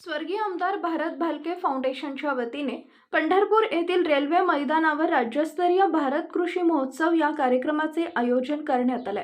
स्वर्गीय आमदार भारत भालके फाउंडेशनच्या वतीने पंढरपूर येथील रेल्वे मैदानावर राज्यस्तरीय भारत कृषी महोत्सव या कार्यक्रमाचे आयोजन करण्यात आले.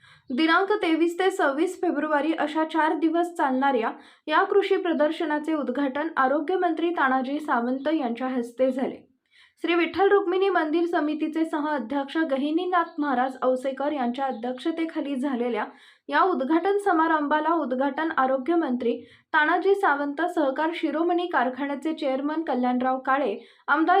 दिनांक तेवीस ते सव्वीस फेब्रुवारी अशा चार दिवस चालणाऱ्या या कृषी प्रदर्शनाचे उद्घाटन आरोग्यमंत्री तानाजी सावंत यांच्या हस्ते झाले. श्री विठ्ठल रुक्मिणी मंदिर समितीचे सह अध्यक्ष गहिनीनाथ महाराज औसेकर यांच्या अध्यक्षतेखाली झालेल्या या उद्घाटन समारंभाला उद्घाटन आरोग्यमंत्री तानाजी सावंत सहकार शिरोमणी कारखान्याचे चेअरमन कल्याणराव काळे आमदार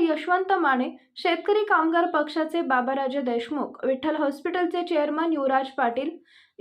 यशवंत माने शेतकरी कामगार पक्षाचे बाबाराजे देशमुख विठ्ठल हॉस्पिटलचे चेअरमन युवराज पाटील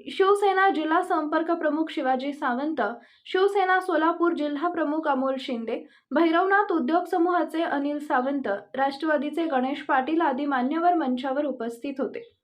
शिवसेना जिल्हा संपर्क प्रमुख शिवाजी सावंत शिवसेना सोलापूर जिल्हा प्रमुख अमोल शिंदे भैरवनाथ उद्योग समूहाचे अनिल सावंत राष्ट्रवादीचे गणेश पाटील आदी मान्यवर मंचावर उपस्थित होते.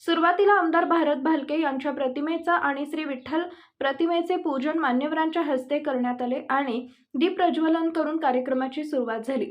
सुरुवातीला आमदार भारत भालके यांच्या प्रतिमेचा आणि श्री विठ्ठल प्रतिमेचे पूजन मान्यवरांच्या हस्ते करण्यात आले आणि दीप प्रज्वलन करून कार्यक्रमाची सुरुवात झाली.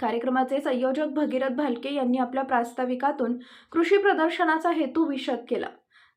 कार्यक्रमाचे संयोजक भगीरथ भालके यांनी आपल्या प्रास्ताविकातून कृषी प्रदर्शनाचा हेतू विशद केला.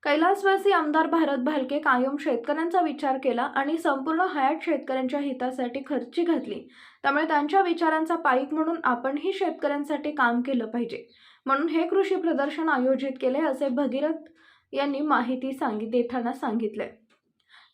कैलासवासी आमदार भारत भालके कायम शेतकऱ्यांचा विचार केला आणि संपूर्ण हयात शेतकऱ्यांच्या हितासाठी खर्ची घातली. त्यामुळे त्यांच्या विचारांचा पाईक म्हणून आपणही शेतकऱ्यांसाठी काम केलं पाहिजे. म्हणून हे कृषी प्रदर्शन आयोजित केले असे भगीरथ यांनी माहिती सांगित देताना सांगितले.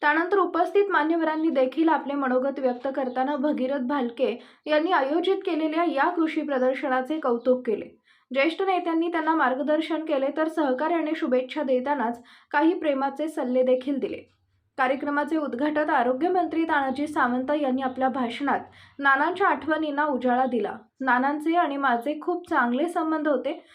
त्यानंतर उपस्थित मान्यवरांनी देखील आपले मनोगत व्यक्त करताना भगीरथ भालके यांनी आयोजित केलेल्या या कृषी प्रदर्शनाचे कौतुक केले. ज्येष्ठ नेत्यांनी त्यांना मार्गदर्शन केले तर सहकार्याने शुभेच्छा देतानाच काही प्रेमाचे सल्ले देखील दिले. कार्यक्रमाचे उद्घाटन आरोग्यमंत्री तानाजी सावंत यांनी आपल्या भाषणात नानांच्या आठवणींना उजाळा दिला. नानांचे आणि माझे खूप चांगले संबंध होते.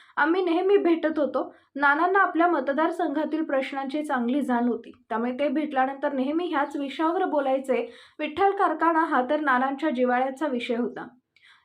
आम्ही नेहमी भेटत होतो. नानांना आपल्या मतदारसंघातील प्रश्नांची चांगली जाण होती. त्यामुळे ते भेटल्यानंतर नेहमी ह्याच विषयावर बोलायचे. विठ्ठल कारखाना हा तर नानांच्या जिवाळ्याचा विषय होता.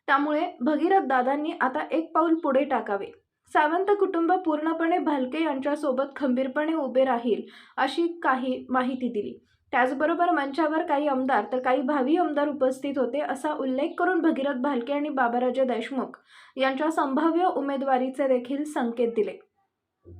त्यामुळे भगीरथ दादांनी आता एक पाऊल पुढे टाकावे. सावंत कुटुंब पूर्णपणे भालके यांच्यासोबत खंबीरपणे उभे राहील अशी काही माहिती दिली. त्याचबरोबर मंचावर काही आमदार तर काही भावी आमदार उपस्थित होते असा उल्लेख करून भगीरथ भालके आणि बाबाराजे देशमुख यांच्या संभाव्य उमेदवारीचे देखील संकेत दिले.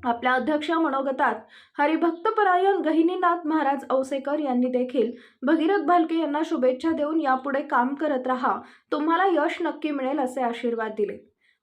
आपल्या अध्यक्ष मनोगतात हरिभक्तपरायण गहिनीनाथ महाराज औसेकर यांनी देखील भगीरथ भालके यांना शुभेच्छा देऊन यापुढे काम करत राहा. तुम्हाला यश नक्की मिळेल असे आशीर्वाद दिले.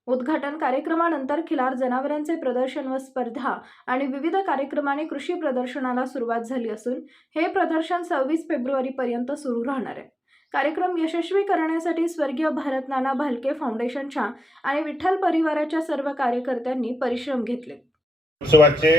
उद्घाटन कार्यक्रमानंतर खिलार जनावरांचे प्रदर्शन व स्पर्धा आणि विविध कार्यक्रमाने कृषी प्रदर्शनाला सुरुवात झाली असून हे प्रदर्शन सव्वीस फेब्रुवारीपर्यंत सुरू राहणार आहे. कार्यक्रम यशस्वी करण्यासाठी स्वर्गीय भारत नाना भालके फाउंडेशनच्या आणि विठ्ठल परिवाराच्या सर्व कार्यकर्त्यांनी परिश्रम घेतले. महोत्सवाचे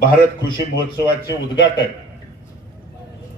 भारत कृषी महोत्सवाचे उद्घाटन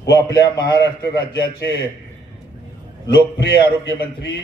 व आपल्या महाराष्ट्र राज्याचे लोकप्रिय आरोग्य मंत्री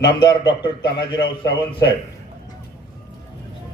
नामदार डॉक्टर तानाजीराव सावंत साहेब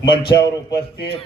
मंचावर उपस्थित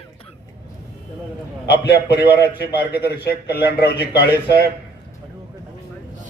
आपल्या परिवाराचे मार्गदर्शक कल्याणरावजी काळे साहेब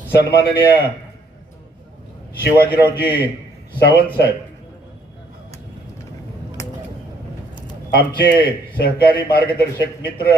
सन्माननीय शिवाजीरावजी सावंत साहेब आमचे सहकारी मार्गदर्शक मित्र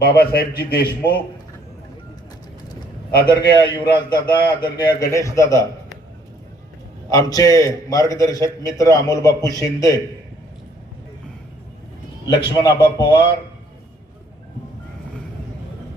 बाबासाहेबजी देशमुख आदरणीय युवराज दादा आदरणीय गणेश दादा आमचे मार्गदर्शक मित्र अमोल बापू शिंदे लक्ष्मण आबा पवार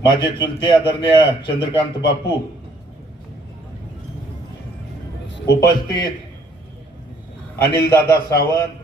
माझे चुलते आदरणीय चंद्रकांत बापू उपस्थित अनिल दादा सावंत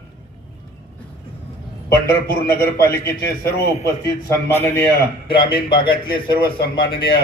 पंढरपूर नगरपालिकेचे सर्व उपस्थित सन्माननीय ग्रामीण भागातले सर्व सन्माननीय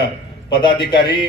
पदाधिकारी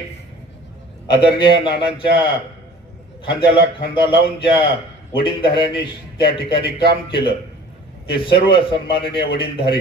आदरणीय नानांच्या खांद्याला खांदा लावून ज्या वडीलधाऱ्यांनी त्या ठिकाणी काम केलं ते सर्व सन्माननीय वडीलधारी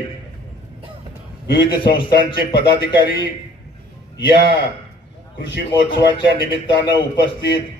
विविध संस्थांचे पदाधिकारी या कृषी महोत्सवाच्या निमित्तानं उपस्थित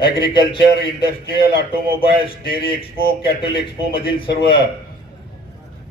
agriculture industrial automobiles dairy expo cattle expo मधील सर्व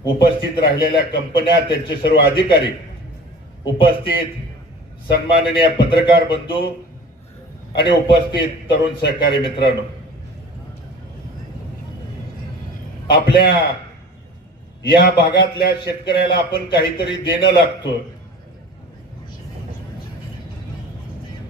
उपस्थित राहिलेल्या कंपन्या त्यांचे सर्व अधिकारी उपस्थित सन्माननीय पत्रकार बंधू आणि उपस्थित तरुण सहकारी मित्रांनो. आपल्या या भागातल्या शेतकऱ्याला आपण काहीतरी देणं लागतो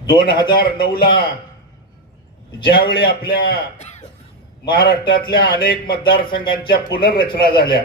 दोन हजार नऊ ला ज्यावेळी आपल्या महाराष्ट्रातल्या अनेक मतदारसंघांच्या पुनर्रचना झाल्या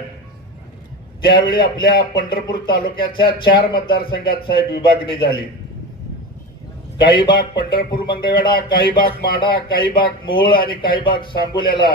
त्यावेळी आपल्या पंढरपूर तालुक्याच्या चार मतदारसंघात साहेब विभागणी झाली. काही भाग पंढरपूर मंगळवेढा काही भाग माडा काही भाग मोहोळ आणि काही भाग सांगोल्याला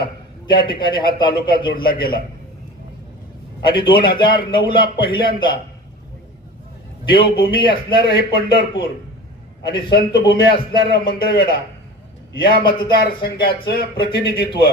त्या ठिकाणी हा तालुका जोडला गेला. आणि दोन हजार नऊ ला पहिल्यांदा देवभूमी असणारं हे पंढरपूर आणि संतभूमी असणारं मंगळवेढा या मतदारसंघाचं प्रतिनिधित्व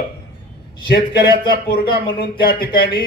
शेतकऱ्याचा पोरगा म्हणून त्या ठिकाणी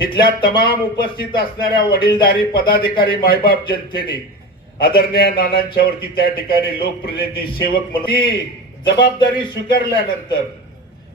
इथल्या तमाम उपस्थित असणाऱ्या वडीलधारी पदाधिकारी मायबाप जनतेने आदरणीय नानांच्यावरती त्या ठिकाणी लोकप्रतिनिधी सेवक म्हणून ती जबाबदारी स्वीकारल्यानंतर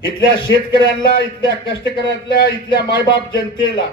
इथल्या शेतकऱ्यांना इथल्या कष्टकऱ्यातल्या इथल्या मायबाप जनतेला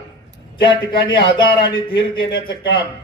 त्या ठिकाणी आधार आणि धीर देण्याचं काम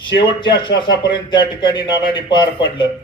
शेवटच्या श्वासापर्यंत त्या ठिकाणी नानांनी पार पडलं.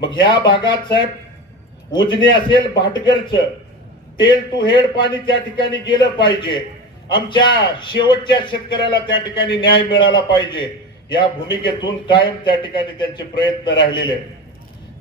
मग ह्या भागात साहेब उजनी असेल भाटगरचं तेल टू हेड पाणी त्या ठिकाणी गेलं पाहिजे. आमच्या शेवटच्या शेतकऱ्याला त्या ठिकाणी न्याय मिळाला पाहिजे. या भूमिकेतून कायम त्या ठिकाणी त्यांचे प्रयत्न राहिलेले आहेत.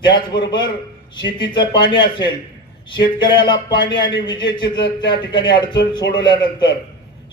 त्याचबरोबर शेतीचं पाणी असेल शेतकऱ्याला पाणी आणि विजेची जर त्या ठिकाणी अडचण सोडवल्यानंतर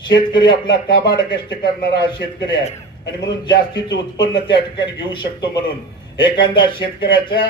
शेतकरी आपला काबाड कष्ट करणारा हा शेतकरी आहे. आणि म्हणून जास्तीचं उत्पन्न त्या ठिकाणी घेऊ शकतो म्हणून. एखाद्या शेतकऱ्याच्या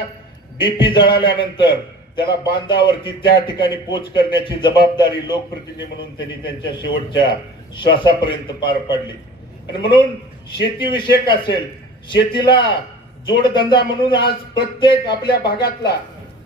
डीपी जळाल्यानंतर त्याला बांधावरती त्या ठिकाणी पोच करण्याची जबाबदारी लोकप्रतिनिधी म्हणून त्यांनी त्यांच्या शेवटच्या श्वासापर्यंत पार पाडली. आणि म्हणून शेतीविषयक असेल शेतीला जोडधंदा म्हणून आज प्रत्येक आपल्या भागातला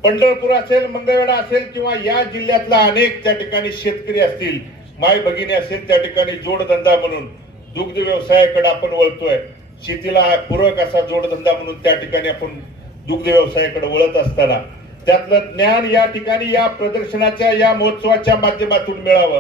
पंढरपूर असेल मंगळवेढा असेल किंवा या जिल्ह्यातला अनेक त्या ठिकाणी शेतकरी असतील माय भगिनी असेल त्या ठिकाणी जोडधंदा म्हणून. दुग्ध व्यवसायाकडे आपण वळतोय. शेतीला पूरक असा जोडधंदा म्हणून त्या ठिकाणी आपण दुग्ध व्यवसायाकडे वळत असताना त्यातलं ज्ञान या ठिकाणी या प्रदर्शनाच्या या महोत्सवाच्या माध्यमातून मिळावं.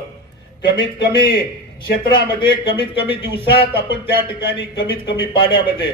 कमीत कमी क्षेत्रामध्ये कमीत कमी दिवसात आपण त्या ठिकाणी कमीत कमी पाण्यामध्ये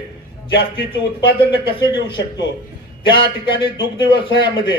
जास्तीचं उत्पादन कसं घेऊ शकतो? त्या ठिकाणी दुग्ध व्यवसायामध्ये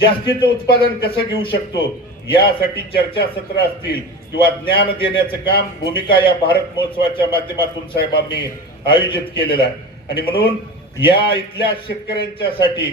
जास्तीचं उत्पादन कसं घेऊ शकतो? यासाठी चर्चासत्र असतील किंवा ज्ञान देण्याचं काम भूमिका या भारत महोत्सवाच्या माध्यमातून साहेबांनी आयोजित केलेलं आहे. आणि म्हणून या इथल्या शेतकऱ्यांच्यासाठी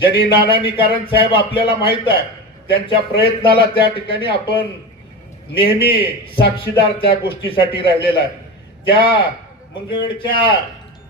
ज्यांनी नानानी कारण साहेब आपल्याला माहीत आहे त्यांच्या प्रयत्नाला त्या ठिकाणी आपण नेहमी साक्षीदार त्या गोष्टीसाठी राहिलेला आहे. त्या मंगळवेडच्या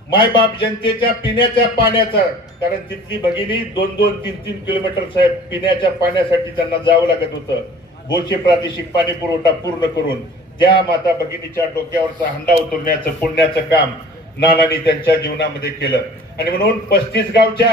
मायबाप जनतेच्या पिण्याच्या पाण्याचा कारण तिथली भगिनी दोन दोन तीन तीन किलोमीटर साहेब पिण्याच्या पाण्यासाठी त्यांना जावं लागत होतं. गोचे प्रादेशिक पाणी पुरवठा पूर्ण करून त्या माता भगिनीच्या डोक्यावरचा हंडा उतरण्याचं पुण्याचं काम नानांनी त्यांच्या जीवनामध्ये केलं. आणि म्हणून पस्तीस गावच्या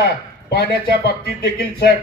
पाण्याच्या बाबतीत देखील साहेब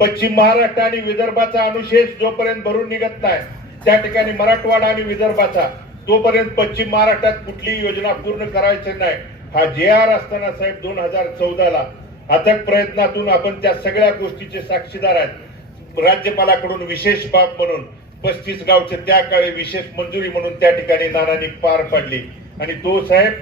पश्चिम महाराष्ट्र आणि विदर्भाचा अनुशेष जोपर्यंत भरून निघत नाही त्या ठिकाणी मराठवाडा आणि विदर्भाचा तोपर्यंत पश्चिम महाराष्ट्रात कुठलीही योजना पूर्ण करायची नाही. हा जे आर असताना साहेब दोन हजार चौदाला अथक प्रयत्नातून आपण त्या सगळ्या गोष्टीचे साक्षीदार आहेत. राज्यपालाकडून विशेष बाब म्हणून पस्तीस गावचे त्या काळी विशेष मंजुरी म्हणून त्या ठिकाणी नानांनी पार पाडली. आणि तो साहेब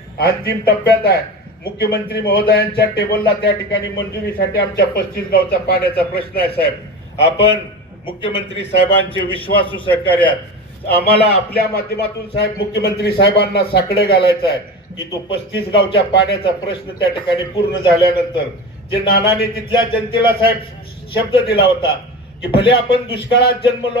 अंतिम टप्प्यात आहे. मुख्यमंत्री महोदयांच्या टेबलला त्या ठिकाणी मंजुरीसाठी आमच्या पस्तीस गावचा पाण्याचा प्रश्न आहे साहेब. आपण मुख्यमंत्री साहेबांचे विश्वासू सहकार्यात आम्हाला आपल्या माध्यमातून साहेब मुख्यमंत्री साहेबांना साकडे घालायचं आहे की तो पस्तीस गावच्या पाण्याचा प्रश्न त्या ठिकाणी पूर्ण झाल्यानंतर जे नानाने तिथल्या जनतेला साहेब शब्द दिला होता की भले आपण दुष्काळात जन्मलो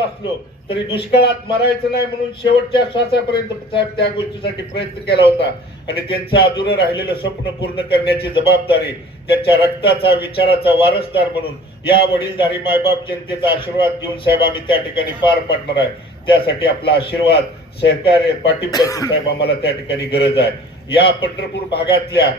असलो तरी दुष्काळात मरायचं नाही म्हणून शेवटच्या श्वासापर्यंत साहेब त्या गोष्टीसाठी प्रयत्न केला होता. आणि त्यांचं अधुरं राहिलेलं स्वप्न पूर्ण करण्याची जबाबदारी त्यांच्या रक्ताचा विचाराचा वारसदार म्हणून या वडीलधारी मायबाप जनतेचा आशीर्वाद घेऊन साहेब आम्ही त्या ठिकाणी पार पाडणार आहे. त्यासाठी आपला आशीर्वाद सहकार्य पाठिंब्याची साहेब आम्हाला त्या ठिकाणी गरज आहे. या पंढरपूर भागातल्या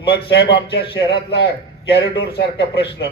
मग साहेब आमच्या शहरातला कॅरिडोर सारखा प्रश्न.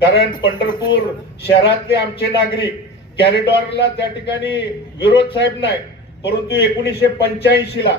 कारण पंढरपूर शहरातले आमचे नागरिक कॅरिडॉरला त्या ठिकाणी विरोध साहेब नाही परंतु एकोणीसशे पंच्याऐंशी ला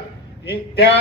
त्या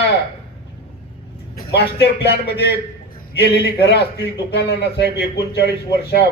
मास्टर प्लॅनमध्ये गेलेली घरं असतील दुकानांना साहेब एकोणचाळीस वर्षा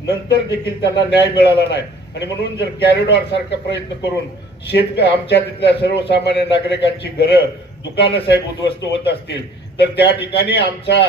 नंतर देखील त्यांना न्याय मिळाला नाही. आणि म्हणून जर कॅरिडॉर सारखा प्रयत्न करून शेतक आमच्या तिथल्या सर्वसामान्य नागरिकांची घरं दुकानं साहेब उद्ध्वस्त होत असतील तर त्या ठिकाणी आमचा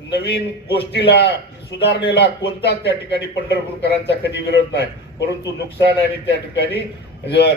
नवीन गोष्टीला सुधारणेला कोणताच त्या ठिकाणी पंढरपूरकरांचा कधी विरोध नाही. परंतु नुकसान आणि त्या ठिकाणी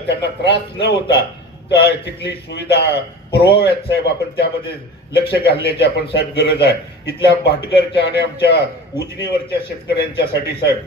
त्यांना त्रास न होता तिथली सुविधा पुरवाव्यात साहेब. आपण त्यामध्ये लक्ष घालण्याची आपण साहेब गरज आहे. इथल्या भाटकरच्या आणि आमच्या उजनीवरच्या शेतकऱ्यांच्यासाठी साहेब.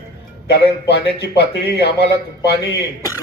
कारण पाण्याची पातळी आम्हाला पाणी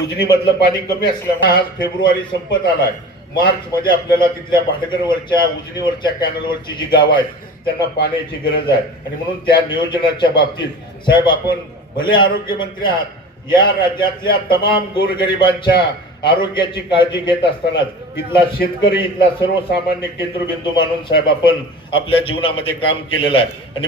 उजनीमधलं पाणी कमी असल्यामुळे आज फेब्रुवारी संपत आलाय. मार्च मध्ये आपल्याला तिथल्या भाटकरवरच्या उजनीवरच्या कॅनलवरची जी गावं आहेत त्यांना पाण्याची गरज आहे. आणि म्हणून त्या नियोजनाच्या बाबतीत साहेब आपण भले आरोग्यमंत्री आहात या राज्यातल्या तमाम गोरगरिबांच्या आरोग्याची काळजी घेत असतानाच इथला शेतकरी इथला सर्वसामान्य केंद्रबिंदू मानून साहेब आपण आपल्या जीवनामध्ये काम केलेलं आहे. आणि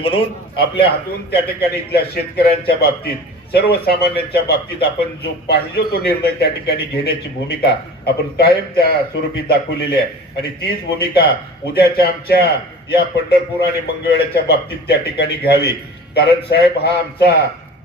म्हणून आपल्या हातून त्या ठिकाणी इथल्या शेतकऱ्यांच्या बाबतीत सर्वसामान्यांच्या बाबतीत आपण जो पाहिजे तो निर्णय त्या ठिकाणी घेण्याची भूमिका आपण कायम त्या स्वरूपी दाखवलेली आहे. आणि तीच भूमिका उद्याच्या आमच्या या पंढरपूर आणि मंगळवेळ्याच्या बाबतीत त्या ठिकाणी घ्यावी. कारण साहेब हा आमचा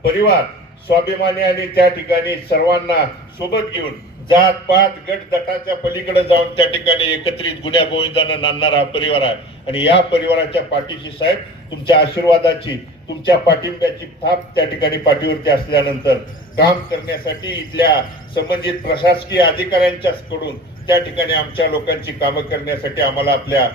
परिवार स्वाभिमानी आणि त्या ठिकाणी सर्वांना सोबत घेऊन जात पात गट गटाच्या पलीकडे जाऊन त्या ठिकाणी एकत्रित गुन्ह्या गोविंदानं नांदणारा हा परिवार आहे. आणि या परिवाराच्या पाठीशी साहेब तुमच्या आशीर्वादाची तुमच्या पाठिंब्याची थाप त्या ठिकाणी पाठीवरती असल्यानंतर काम करण्यासाठी इथल्या संबंधित प्रशासकीय अधिकाऱ्यांच्याकडून त्या ठिकाणी आमच्या लोकांची कामं करण्यासाठी आम्हाला आपल्या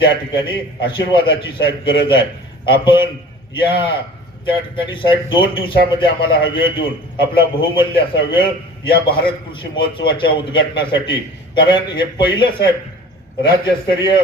त्या ठिकाणी आशीर्वादाची साहेब गरज आहे. आपण या त्या ठिकाणी साहेब दोन दिवसामध्ये आम्हाला हा वेळ देऊन आपला बहुमूल्य असा वेळ या भारत कृषी महोत्सवाच्या उद्घाटनासाठी कारण हे पहिलं साहेब राज्यस्तरीय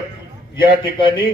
या ठिकाणी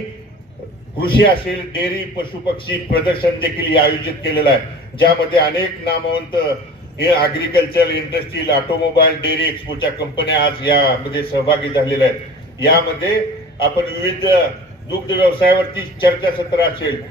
कृषी असेल डेअरी पशुपक्षी प्रदर्शन देखील आयोजित केलेलं आहे. ज्यामध्ये अनेक नामवंत अग्रिकल्चर इंडस्ट्रील ऑटोमोबाईल डेअरी एक्सपोच्या कंपन्या आज यामध्ये सहभागी झालेल्या आहेत. यामध्ये आपण विविध दुग्ध व्यवसायावरती चर्चासत्र असेल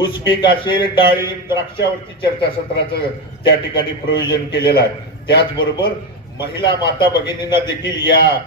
ऊस पीक असेल डाळिंब द्राक्षावरती चर्चासत्राचं त्या ठिकाणी प्रयोजन केलेलं आहे. त्याचबरोबर महिला माता भगिनींना देखील या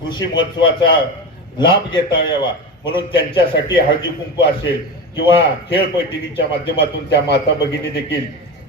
कृषी महोत्सवाचा लाभ घेता यावा. म्हणून त्यांच्यासाठी हळदी कुंकू असेल किंवा खेळ पैठणीच्या माध्यमातून त्या माता भगिनी देखील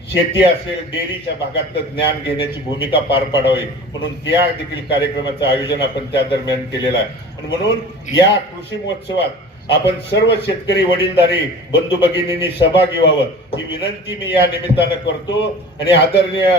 शेती असेल डेअरीच्या भागातलं ज्ञान घेण्याची भूमिका पार पाडावी. म्हणून त्या देखील कार्यक्रमाचं आयोजन आपण त्या दरम्यान केलेलं आहे. म्हणून या कृषी महोत्सवात आपण सर्व शेतकरी वडीलधारी बंधू भगिनींनी सहभागी व्हावं. ही विनंती मी या निमित्तानं करतो. आणि आदरणीय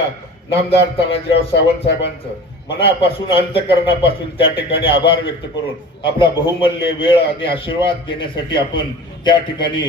नामदार तानाजीराव सावंत साहेबांचं मनापासून अंतकरणापासून त्या ठिकाणी आभार व्यक्त करून आपला बहुमूल्य वेळ आणि आशीर्वाद देण्यासाठी आपण त्या ठिकाणी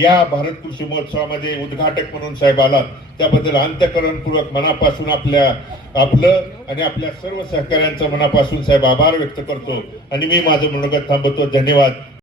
या भारत कृषी महोत्सवामध्ये उद्घाटक म्हणून साहेब आला त्याबद्दल अंतकरणपूर्वक मनापासून आपल्या आपलं आणि आपल्या सर्व सहकाऱ्यांचा मनापासून साहेब आभार व्यक्त करतो. आणि मी माझं मनोगत थांबवतो. धन्यवाद.